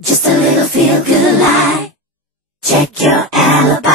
Just a little feel-good lie. Check your alibi.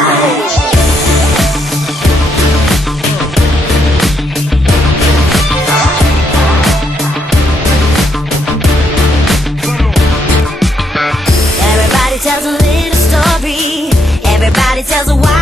Everybody tells a little story. Everybody tells a why.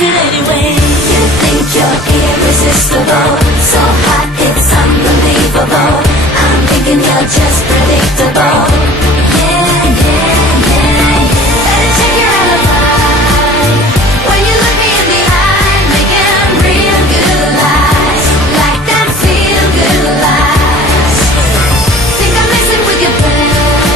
anyway? You think you're irresistible. So hot it's unbelievable. I'm thinking you're just predictable.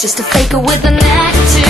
Just a faker with an attitude.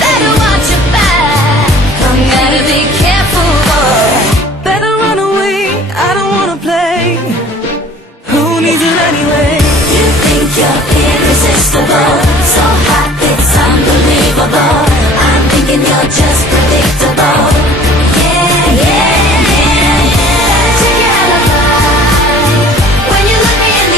Better watch your back. I'm gonna be careful Better run away, I don't wanna play. Who needs it anyway? You think you're irresistible.